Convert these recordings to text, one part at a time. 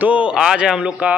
तो आज है हम लोग का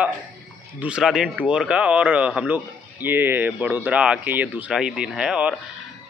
दूसरा दिन टूर का और हम लोग ये बड़ोदरा आके ये दूसरा ही दिन है और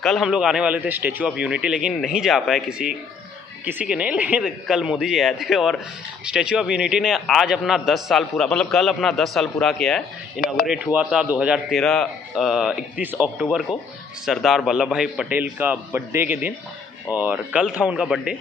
कल हम लोग आने वाले थे स्टेचू ऑफ़ यूनिटी लेकिन नहीं जा पाए किसी किसी के नहीं, लेकिन कल मोदी जी आए थे और स्टेचू ऑफ़ यूनिटी ने आज अपना 10 साल पूरा मतलब कल अपना 10 साल पूरा किया है। इनागोरेट हुआ था 2013 इकतीस अक्टूबर को, सरदार वल्लभ भाई पटेल का बर्थडे के दिन और कल था उनका बर्थडे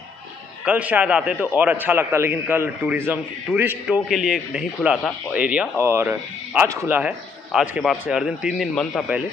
कल शायद आते तो और अच्छा लगता, लेकिन कल टूरिज़्म, टूरिस्टों के लिए नहीं खुला था एरिया, और आज खुला है। आज के बाद से हर दिन तीन दिन बंद था पहले।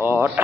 और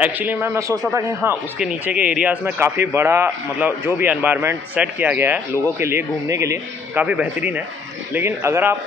एक्चुअली मैं मैं सोचता था कि हाँ उसके नीचे के एरियाज़ में काफ़ी बड़ा मतलब जो भी एनवायरनमेंट सेट किया गया है लोगों के लिए, घूमने के लिए, काफ़ी बेहतरीन है। लेकिन अगर आप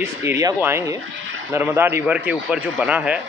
इस एरिया को आएँगे, नर्मदा रिवर के ऊपर जो बना है,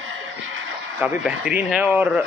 काफ़ी बेहतरीन है, और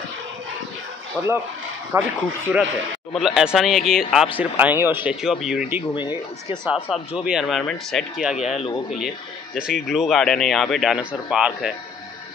मतलब काफ़ी खूबसूरत है। तो मतलब ऐसा नहीं है कि आप सिर्फ़ आएँगे और स्टेचू ऑफ़ यूनिटी घूमेंगे। इसके साथ साथ जो भी एनवायरनमेंट सेट किया गया है लोगों के लिए, जैसे कि ग्लो गार्डन है, यहाँ पे डायनासोर पार्क है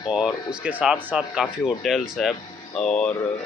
और उसके साथ साथ काफ़ी होटल्स है और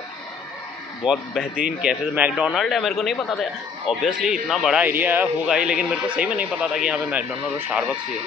बहुत बेहतरीन कैफ़े मैकडोनल्ड है, मेरे को नहीं पता था। ऑब्वियसली इतना बड़ा एरिया है होगा ही, लेकिन मेरे को सही में नहीं पता था कि यहाँ पे मैकडोनल्ड और स्टारबक्स ही है।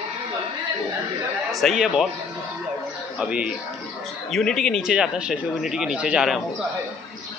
तो सही है बहुत। अभी यूनिटी के नीचे जाते हैं, स्टेचू ऑफ़ यूनिटी के नीचे जा रहे हैं हम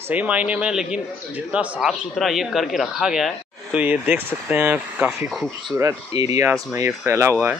सही मायने में, लेकिन जितना साफ़ सुथरा ये करके रखा गया है तो ये देख सकते हैं काफ़ी खूबसूरत एरियाज़ में ये फैला हुआ है।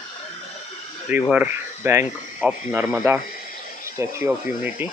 River bank of Narmada statue of unity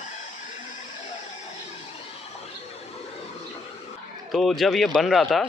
तो जब ये बन रहा था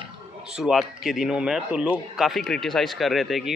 शुरुआत के दिनों में तो लोग काफ़ी क्रिटिसाइज़ कर रहे थे कि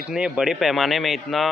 इतने बड़े पैमाने में, इतना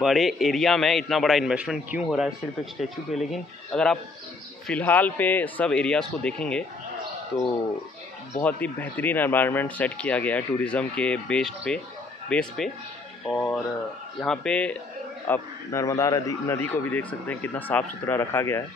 बड़े एरिया में इतना बड़ा इन्वेस्टमेंट क्यों हो रहा है? सिर्फ़ एक स्टैचू पे, लेकिन अगर आप फ़िलहाल पे सब एरियाज़ को देखेंगे तो बहुत ही बेहतरीन एनवायरनमेंट सेट किया गया है टूरिज़्म के बेस्ड पे बेस पे। और यहाँ पे आप नर्मदा नदी नदी को भी देख सकते हैं कितना साफ़ सुथरा रखा गया है।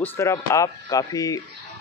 उस तरफ़ आप काफ़ी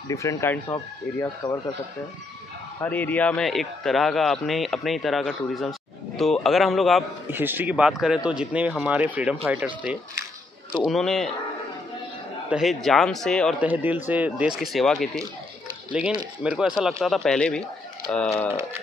different kind of areas cover कर सकते हैं। हर एरिया में एक तरह का अपने अपने ही तरह का टूरिज़्म तो अगर हम लोग आप हिस्ट्री की बात करें तो जितने भी हमारे फ्रीडम फाइटर्स थे तो उन्होंने तहे जान से और तहे दिल से देश की सेवा की थी। लेकिन मेरे को ऐसा लगता था पहले भी आ,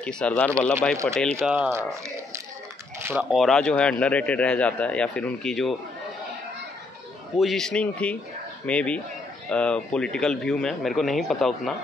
कि सरदार वल्लभ भाई पटेल का थोड़ा और जो है अंडर रेटेड रह जाता है या फिर उनकी जो पोजिशनिंग थी मे बी पॉलिटिकल व्यू में मेरे को नहीं पता उतना।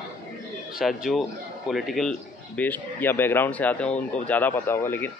शायद जो पॉलिटिकल बेस्ड या बैकग्राउंड से आते हैं उनको ज़्यादा पता होगा लेकिन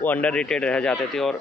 वो अंडर रेटेड रह जाते थे और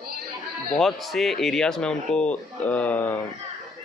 बहुत से एरियाज़ में उनको आ,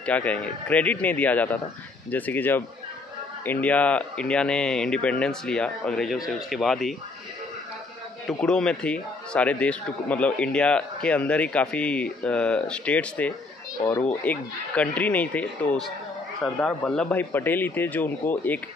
क्या कहेंगे? क्रेडिट नहीं दिया जाता था। जैसे कि जब इंडिया इंडिया ने इंडिपेंडेंस लिया अंग्रेज़ों से, उसके बाद ही टुकड़ों में थी सारे देश टुक मतलब इंडिया के अंदर ही काफ़ी स्टेट्स थे और वो एक कंट्री नहीं थे तो सरदार वल्लभ भाई पटेल ही थे जो उनको एक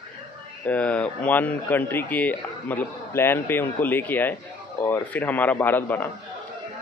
वन कंट्री के मतलब प्लान पे उनको लेके आए और फिर हमारा भारत बना।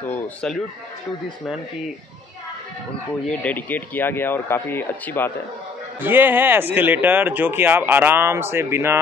तो सल्यूट टू दिस मैन की उनको ये डेडिकेट किया गया और काफ़ी अच्छी बात है। ये है एस्केलेटर, जो कि आप आराम से बिना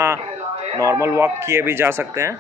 नॉर्मल वॉक किए भी जा सकते हैं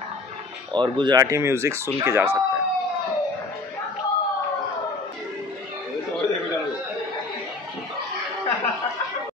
और गुजराती म्यूज़िक सुन के जा सकते हैं।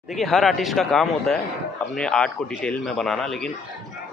देखिए, हर आर्टिस्ट का काम होता है अपने आर्ट को डिटेल में बनाना, लेकिन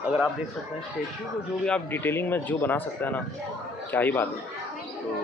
अगर आप देख सकते हैं स्टेचू को जो भी आप डिटेलिंग में जो बना सकते हैं ना, क्या ही बात है। तो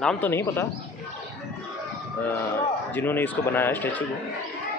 नाम तो नहीं पता जिन्होंने इसको बनाया स्टैचू को।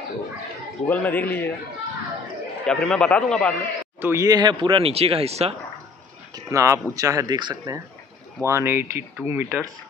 तो गूगल में देख लीजिएगा। या फिर मैं बता दूँगा बाद में। तो ये है पूरा नीचे का हिस्सा। कितना आप ऊँचा है देख सकते हैं। वन एटी टू मीटर्स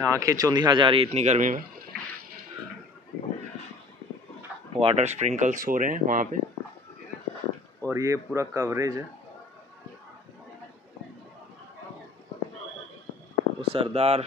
आँखें चौंधिया जा रही है इतनी गर्मी में। वाटर स्प्रिंकल्स हो रहे हैं वहाँ पे। और ये पूरा कवरेज है। वो सरदार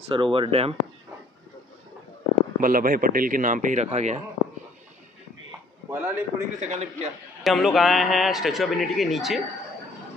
सरोवर डैम। वल्लभ भाई पटेल के नाम पे ही रखा गया। हम लोग आए हैं स्टेचू ऑफ़ यूनिटी के नीचे।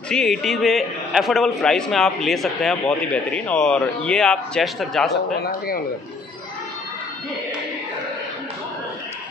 380 में एफोर्डेबल प्राइस में आप ले सकते हैं, बहुत ही बेहतरीन। और ये आप चेस्ट तक जा सकते हैं।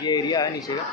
ये एरिया है नीचे का।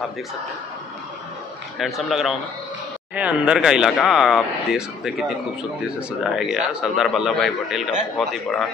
आप देख सकते हैं। हैंडसम लग रहा हूँ मैं। है अंदर का इलाका। आप देख सकते हैं कितनी खूबसूरती से सजाया गया है। सरदार वल्लभ भाई पटेल का बहुत ही बड़ा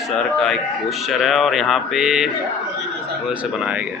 सर का एक पोस्टर है और यहाँ पे वैसे बनाया गया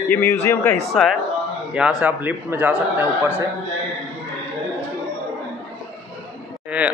ये म्यूज़ियम का हिस्सा है। यहाँ से आप लिफ्ट में जा सकते हैं ऊपर से।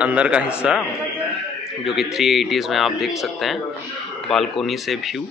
अंदर का हिस्सा, जो कि थ्री एटीज़ में आप देख सकते हैं। बालकोनी से व्यू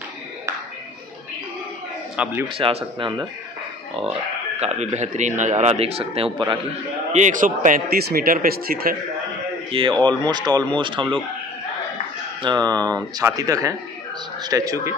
आप लिफ्ट से आ सकते हैं अंदर और काफ़ी बेहतरीन नज़ारा देख सकते हैं ऊपर आके। ये 135 मीटर पे स्थित है। ये ऑलमोस्ट ऑलमोस्ट हम लोग छाती तक हैं, स्टैचू के।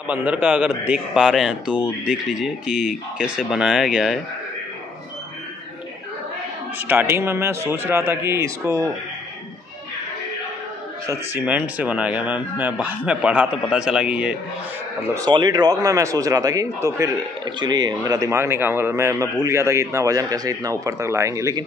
आप अंदर का अगर देख पा रहे हैं तो देख लीजिए कि कैसे बनाया गया है। स्टार्टिंग में मैं सोच रहा था कि इसको सच सीमेंट से बनाया गया। मैं मैं बाद में पढ़ा तो पता चला कि ये मतलब सॉलिड रॉक में मैं सोच रहा था कि तो फिर एक्चुअली मेरा दिमाग नहीं काम कर रहा। मैं मैं भूल गया था कि इतना वज़न कैसे इतना ऊपर तक लाएँगे। लेकिन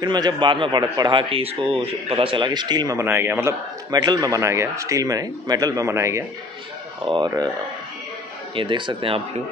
फिर मैं जब बाद में पढ़, पढ़ा कि इसको पता चला कि स्टील में बनाया गया मतलब मेटल में बनाया गया स्टील में नहीं मेटल में बनाया गया। और ये देख सकते हैं आप व्यू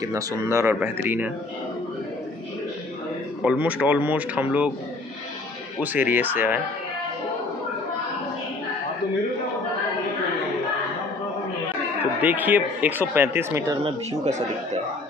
कितना सुंदर और बेहतरीन है। ऑलमोस्ट ऑलमोस्ट हम लोग उस एरिए से आए। तो देखिए 135 मीटर में व्यू कैसा दिखता है?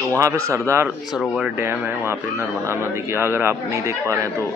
तो वहाँ पे सरदार सरोवर डैम है, वहाँ पे नर्मदा नदी की, अगर आप नहीं देख पा रहे हैं तो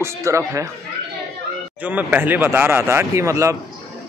उस तरफ़ है। जो मैं पहले बता रहा था कि मतलब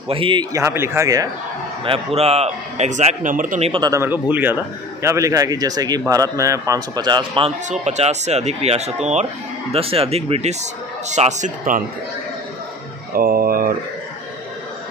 वही यहाँ पे लिखा गया है मैं पूरा एग्जैक्ट नंबर तो नहीं पता था, मेरे को भूल गया था। यहाँ पे लिखा है कि जैसे कि भारत में 550 550 से अधिक रियासतों और 10 से अधिक ब्रिटिश शासित प्रांत। और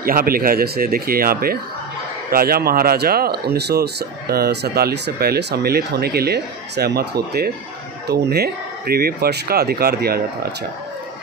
यहाँ पे लिखा है, जैसे देखिए यहाँ पे, राजा महाराजा उन्नीस सौ सैंतालीस से पहले सम्मिलित होने के लिए सहमत होते तो उन्हें प्रीवी वर्ष का अधिकार दिया जाता। अच्छा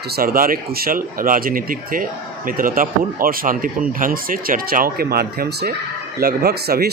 तो सरदार एक कुशल राजनीतिक थे मित्रतापूर्ण और शांतिपूर्ण ढंग से चर्चाओं के माध्यम से लगभग सभी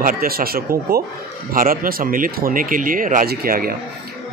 भारतीय शासकों को भारत में सम्मिलित होने के लिए राज़ी किया गया।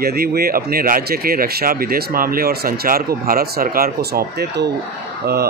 यदि वे अपने राज्य के रक्षा, विदेश मामले और संचार को भारत सरकार को सौंपते तो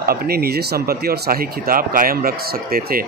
अपनी निजी संपत्ति और शाही खिताब कायम रख सकते थे।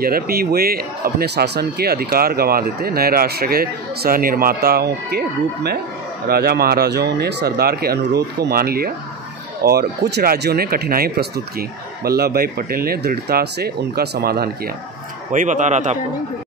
यद्यपि वे अपने शासन के अधिकार गंवा देते, नए राष्ट्र के सहनिर्माताओं के रूप में राजा महाराजाओं ने सरदार के अनुरोध को मान लिया और कुछ राज्यों ने कठिनाई प्रस्तुत की। वल्लभ भाई पटेल ने दृढ़ता से उनका समाधान किया। वही बता रहा था आपको।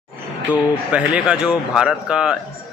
तो पहले का जो भारत का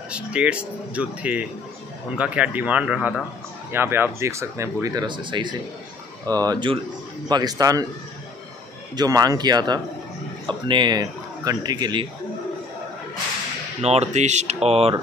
स्टेट्स जो थे, उनका क्या डिमांड रहा था? यहाँ पे आप देख सकते हैं पूरी तरह से सही से। जो पाकिस्तान जो मांग किया था अपने कंट्री के लिए, नॉर्थ ईस्ट और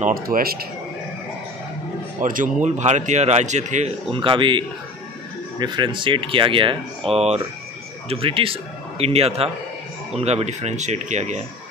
नॉर्थ वेस्ट और जो मूल भारतीय राज्य थे, उनका भी डिफ्रेंशिएट किया गया है। और जो ब्रिटिश इंडिया था, उनका भी डिफ्रेंशिएट किया गया है।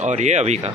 और ये अभी का।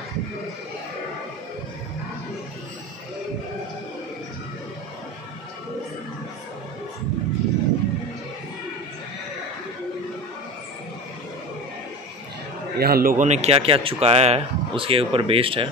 यहाँ लोगों ने क्या क्या चुकाया है? उसके ऊपर बेस्ड है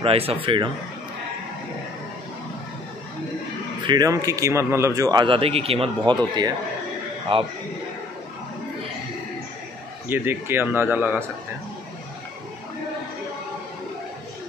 प्राइस ऑफ़ फ्रीडम फ्रीडम की कीमत मतलब जो आज़ादी की कीमत बहुत होती है, आप ये देख के अंदाज़ा लगा सकते हैं।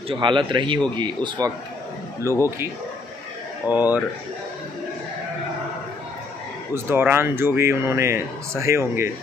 जो हालत रही होगी उस वक्त लोगों की और उस दौरान जो भी उन्होंने सहे होंगे,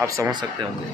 आप समझ सकते होंगे।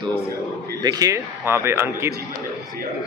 तो देखिए, वहाँ पे अंकित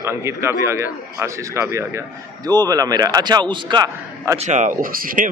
अंकित का भी आ गया, आशीष का भी आ गया। जो वाला मेरा अच्छा उसका अच्छा उसने,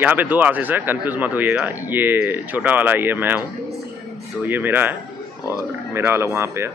यहाँ पे दो आशीष है कंफ्यूज मत होइएगा। ये छोटा वाला, ये मैं हूँ। तो ये मेरा है, और मेरा वाला वहाँ पे है।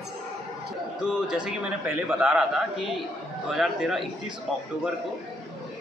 तो जैसे कि मैंने पहले बता रहा था कि 2013 21 अक्टूबर को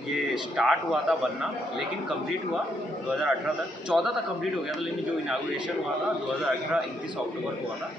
ये स्टार्ट हुआ था बनना, लेकिन कंप्लीट हुआ 2018 तक। 14 तक कंप्लीट हो गया था, लेकिन जो इनागोरेशन हुआ था 2018 इक्कीस अक्टूबर को हुआ था,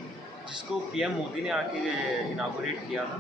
जिसको पीएम मोदी ने आके इनागोरेट किया था।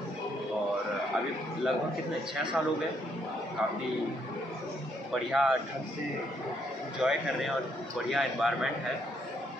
और अभी लगभग कितने छः साल हो गए। काफ़ी बढ़िया ढंग से इंजॉय कर रहे हैं और बढ़िया इन्वायरमेंट है।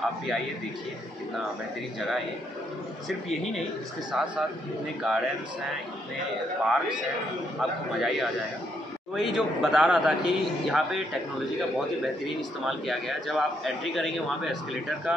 आप भी आइए, देखिए कितना बेहतरीन जगह है सिर्फ़ यही नहीं, इसके साथ साथ इतने गार्डन्स हैं, इतने पार्क्स हैं, आपको मज़ा ही आ जाएगा। वही जो बता रहा था कि यहाँ पे टेक्नोलॉजी का बहुत ही बेहतरीन इस्तेमाल किया गया है। जब आप एंट्री करेंगे, वहाँ पे एस्केलेटर का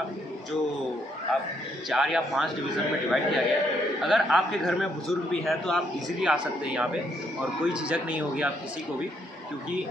जो आप चार या पाँच डिवीज़न में डिवाइड किया गया है। अगर आपके घर में बुज़ुर्ग भी है तो आप इजीली आ सकते हैं यहाँ पे और कोई झिझक नहीं होगी आप किसी को भी। क्योंकि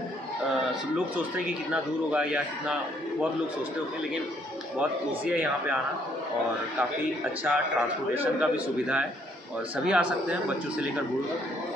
आ, लोग सोचते हैं कि कितना दूर होगा या कितना बहुत लोग सोचते होंगे लेकिन बहुत ईजी है यहाँ पे आना और काफ़ी अच्छा ट्रांसपोर्टेशन का भी सुविधा है और सभी आ सकते हैं बच्चों से लेकर बूढ़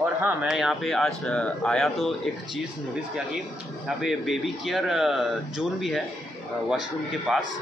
और हाँ मैं यहाँ पे आज आया तो एक चीज़ नोटिस किया कि यहाँ पे बेबी केयर जोन भी है वॉशरूम के पास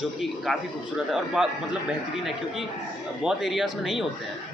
जो कि काफ़ी खूबसूरत है और मतलब बेहतरीन है क्योंकि बहुत एरियाज़ में नहीं होते हैं।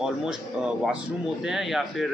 ऑलमोस्ट वाशरूम होते हैं या फिर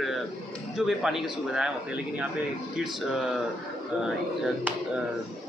जो भी पानी की सुविधाएँ होते हैं, लेकिन यहाँ पे किड्स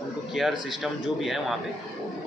उनको केयर सिस्टम जो भी है वहाँ पे।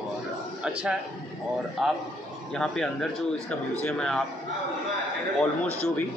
और अच्छा है, और आप यहाँ पे अंदर जो इसका म्यूज़ियम है, आप ऑलमोस्ट जो भी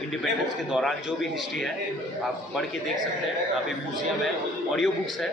इंडिपेंडेंस के दौरान जो भी हिस्ट्री है, आप पढ़ के देख सकते हैं। यहाँ पे म्यूज़ियम है ऑडियो बुक्स है,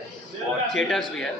और थिएटर्स भी है।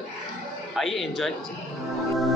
आइए कीजिए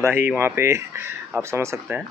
ज़्यादा ही वहाँ पे आप समझ सकते हैं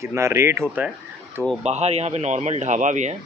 कितना रेट होता है। तो बाहर यहाँ पे नॉर्मल ढाबा भी है।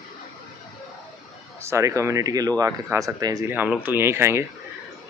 सारे कम्युनिटी के लोग आके खा सकते हैं इजीली हम लोग तो यहीं खाएँगे।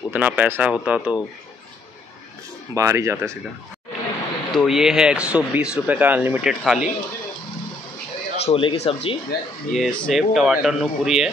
उतना पैसा होता तो बाहर ही जाते सीधा। तो ये है एक सौ बीस रुपये का अनलिमिटेड थाली। छोले की सब्ज़ी। ये सेब टमाटर नूपुरी है।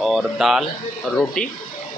और दाल, रोटी।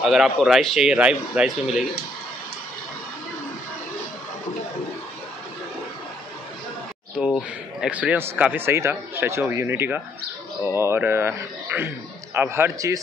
अगर आपको राइस चाहिए राइस राइस भी मिलेगी। तो एक्सपीरियंस काफ़ी सही था स्टैचू ऑफ़ यूनिटी का। और अब हर चीज़,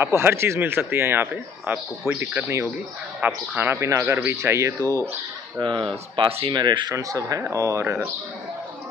आपको हर चीज़ मिल सकती है यहाँ पे। आपको कोई दिक्कत नहीं होगी। आपको खाना पीना अगर भी चाहिए तो पास ही में रेस्टोरेंट सब है और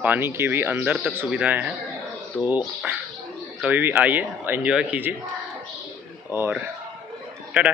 पानी की भी अंदर तक सुविधाएँ हैं। तो कभी भी आइए एंजॉय कीजिए। और, टाटा।